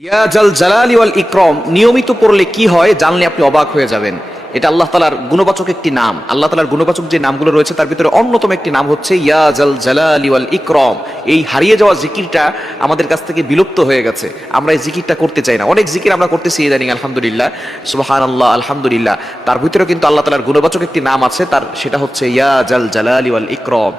ইয়া জাল জালালি ওয়াল ইকরম নিয়মিত পড়লে কি হয়? জানলে আপনি অবাক হয়ে যাবেন। এটা আল্লাহ তালার গুণবাচক একটি নাম। আল্লাহ তালার গুণবাচক যে নামগুলো রয়েছে, তার ভিতরে অন্যতম একটি নাম হচ্ছে ইয়া জাল জালালি ওয়াল ইকরম। এই হারিয়ে যাওয়া জিকিরটা আমাদের কাছ থেকে বিলুপ্ত হয়ে গেছে। আমরা এই জিকিরটা করতে চাই না। অনেক জিকির আমরা করতেছি ইদানিং, আলহামদুলিল্লাহ। সুবাহান আল্লাহ আলহামদুলিল্লাহ। তার ভিতরে কিন্তু আল্লাহ তালার গুণবাচক একটি নাম আছে, তার সেটা হচ্ছে ইয়া জাল জালালি ওয়াল ইকরম।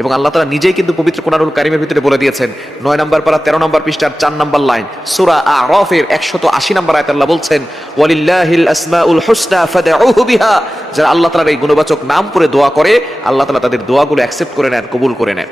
এবং আল্লাহ তালা নিজেই কিন্তু পবিত্র কোরআনুল কারিমের ভিতরে বলে দিয়েছেন, নয় নম্বর পারা, তেরো নম্বর পৃষ্ঠার চার নম্বর লাইন, সুরা আরফের একশত আশি নম্বর আয়াত আল্লাহ বলছেন, ওয়ালিল্লাহিল আসমাউল হুসনা ফাদউহু বিহা। যারা আল্লাহ তালার এই গুণবাচক নাম করে দোয়া করে, আল্লাহ তালা তাদের দোয়াগুলো অ্যাকসেপ্ট করে নেন, কবুল করে নেন।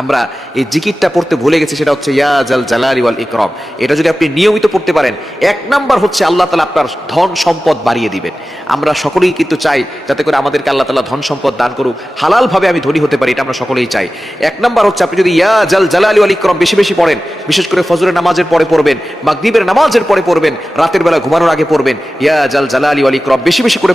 আমরা এই জিকিরটা পড়তে ভুলে গেছি, সেটা হচ্ছে ইয়া জাল জালালি ওয়াল ইকরাম। এটা যদি আপনি নিয়মিত পড়তে পারেন, এক নাম্বার হচ্ছে আল্লাহ তাআলা আপনার ধন সম্পদ বাড়িয়ে দিবেন। আমরা সকলেই কিন্তু চাই যাতে করে আমাদেরকে আল্লাহ তাআলা ধন সম্পদ দান করুক। হালাল ভাবে আমি ধনী হতে পারি, এটা আমরা সকলেই চাই। এক নাম্বার হচ্ছে আপনি যদি ইয়া জাল জালালি ওয়াল ইকরাম বেশি বেশি পড়েন, বিশেষ করে ফজরের নামাজের পরে পড়বেন, মাগরিবের নামাজের পরে পড়বেন, রাতের বেলা ঘুমানোর আগে পড়বেন, ইয়া জাল জালালি ওয়াল ইকরাম বেশি বেশি করে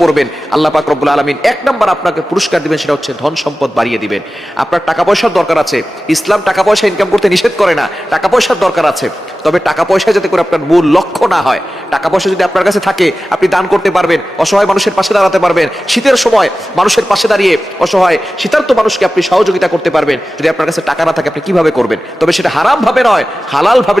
পড়বেন, আল্লাহ পাক রব্বুল আলামিন এক নাম্বার আপনাকে পুরস্কার দিবেন, সেটা হচ্ছে ধন সম্পদ বাড়িয়ে দিবেন। আপনার টাকা পয়সার দরকার আছে ইসলাম টাকা পয়সা ইনকাম করতে নিষেধ করে না। টাকা পয়সার দরকার আছে। তবে টাকা পয়সা যাতে করে আপনার মূল লক্ষ্য না হয়, টাকা পয়সা যদি আপনার কাছে থাকে, আপনি দান করতে পারবেন, অসহায় মানুষের পাশে দাঁড়াতে পারবেন। শীতের সময় মানুষের পাশে দাঁড়িয়ে অসহায়, শীতার্থ মানুষকে আপনি সহযোগিতা করতে পারবেন। যদি আপনার কাছে টাকা না থাকে, আপনি কীভাবে করবেন? তবে সেটা হারাম ভাবে নয় হালাল ভাবে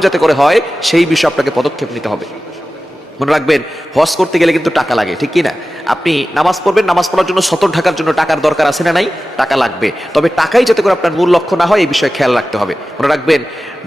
যাতে করে হয়, সেই বিষয়ে আপনাকে পদক্ষেপ নিতে হবে। মনে রাখবেন, হজ করতে গেলে কিন্তু টাকা লাগে, ঠিক কি না? আপনি নামাজ পড়বেন, নামাজ পড়ার জন্য সতর ঢাকার জন্য টাকার দরকার আছে না নাই? টাকা লাগবে। তবে টাকাই যাতে করে আপনার মূল লক্ষ্য না হয়, এই বিষয়ে খেয়াল রাখতে হবে। মনে রাখবেন,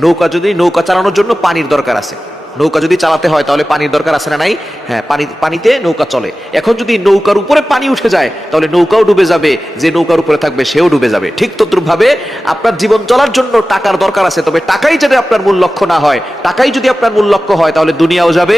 নৌকা যদি নৌকা চালানোর জন্য পানির দরকার আছে নৌকা যদি চালাতে হয়, তাহলে পানির দরকার আছে না নাই? হ্যাঁ পানি, পানিতে নৌকা চলে। এখন যদি নৌকার উপরে পানি উঠে যায়, তাহলে নৌকাও ডুবে যাবে। যে নৌকার উপরে থাকবে, সেও ডুবে যাবে। ঠিক তদ্রুপ ভাবে আপনার জীবন চলার জন্য টাকার দরকার আছে, তবে টাকাই যদি আপনার মূল লক্ষ্য না হয়, টাকাই যদি আপনার মূল লক্ষ্য হয়, তাহলে দুনিয়াও যাবে,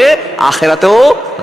আখেরাতেও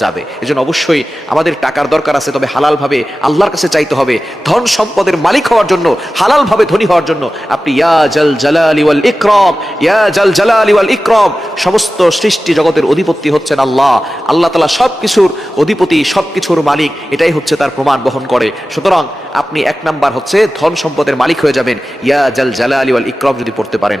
যাবে। এজন্য অবশ্যই আমাদের টাকার দরকার আছে, তবে হালালভাবে আল্লাহর কাছে চাইতে হবে। ধন সম্পদের মালিক হওয়ার জন্য হালাল ভাবে ধনী হওয়ার জন্য আপনি ইয়া জাল জালালি ওয়াল ইকরাম, ইয়া জাল জালালি ওয়াল ইকরাম, সমস্ত সৃষ্টি জগতের অধিপতি হচ্ছেন আল্লাহ। আল্লাহ তাআলা সবকিছুর অধিপতি, সবকিছুর মালিক। এটাই হচ্ছে তার প্রমাণ বহন করে। সুতরাং আপনি এক নাম্বার হচ্ছে ধন সম্পদের মালিক হয়ে যাবেন। ইয়া জাল জালালি ওয়াল ইকরাম যদি পড়তে পারেন।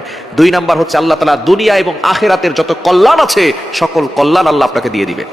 দুই নাম্বার হচ্ছে আল্লাহ তালা দুনিয়া এবং আখেরাতের যত কল্যাণ আছে, সকল কল্যাণ আল্লাহ আপনাকে দিয়ে দিবেন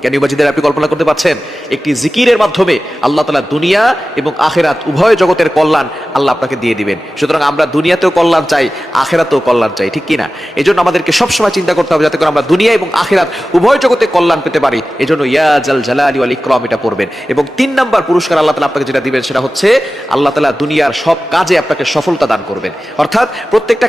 জ্ঞানী বাজিদের আপনি কল্পনা করতে পারছেন? একটি জিকিরের মাধ্যমে আল্লাহ তালা দুনিয়া এবং আখেরাত উভয় জগতের কল্যাণ আল্লাহ আপনাকে দিয়ে দিবেন। সুতরাং আমরা দুনিয়াতেও কল্যাণ চাই, আখেরাতেও কল্যাণ চাই, ঠিক কিনা? এই জন্য আমাদেরকে সবসময় চিন্তা করতে হবে যাতে করে আমরা দুনিয়া এবং আখেরাত উভয় জগতে কল্যাণ পেতে পারি। এই জন্য ইয়া জাল জালালি ওয়াল ইকরাম এটা পড়বেন। এবং তিন নাম্বার পুরস্কার আল্লাহ তালা আপনাকে যেটা দিবেন সেটা হচ্ছে আল্লাহ তালা দুনিয়ার সব কাজে আপনাকে সফলতা দান করবেন। অর্থাৎ প্রত্যেকটা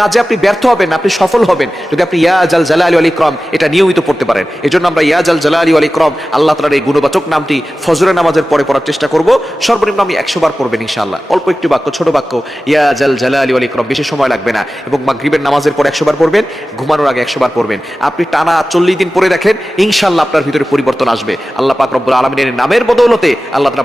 কাজে আপনি ব্যর্থ হবেন, আপনি সফল হবেন যদি আপনি ইয়া জাল জালালি ওয়াল ইকরাম এটা নিয়মিত পড়তে পারেন। এই জন্য আমরা ইয়া জাল জালালি ওয়াল ইকরাম আল্লাহ তালার এই গুণবাচক নামটি ফজরের নামাজের পরে পড়ার চেষ্টা করব। সর্বনিম্ন আমি একশো বার পড়বেন ইনশাআল্লাহ। অল্প একটু বাক্য ছোট বাক্য, ইয়া জাল জালা আলী আলী ইকরম, বেশি সময় লাগবে না। এবং মাগরিবের নামাজের পর একশো বার পড়বেন, ঘুমানোর আগে একশো বার পড়বেন। আপনি টানা চল্লিশ দিন পরে দেখেন ইনশাল্লাহ আপনার ভিতরে পরিবর্তন আসবে। আল্লাহ পাক রব্বুল আলমিনের নামের বদৌলতে আল্লাহ তালা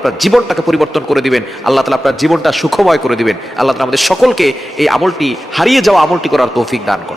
আপনার জীবনটাকে পরিবর্তন করে দিবেন, আল্লাহ তালা আপনার জীবনটা সুখময় করে দিবেন। আল্লাহ তালা আমাদের সকলকে এই আমলটি, হারিয়ে যাওয়া আমলটি করার তৌফিক দান করে